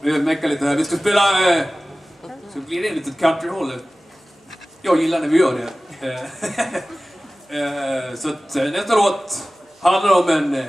Vi meckar lite här. Vi ska spela... Eh, så blir det lite countryhållet. Jag gillar när vi gör det. Eh, eh, så att, eh, nästa låt handlar om en...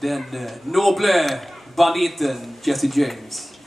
Den noble banditen Jesse James.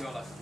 Jonas.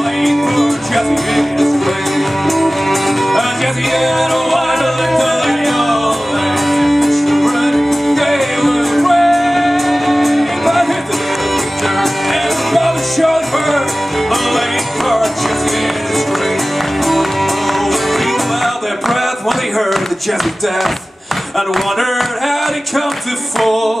when they heard the Jesse's of death and wondered how they come to fall.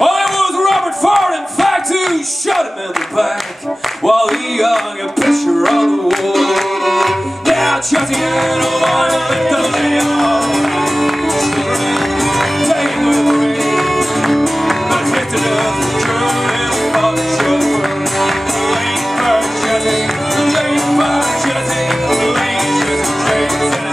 Oh, it was Robert Ford, in fact, who shot him in the back while he hung a picture on the wall. Now, Chelsea and Omar, let on.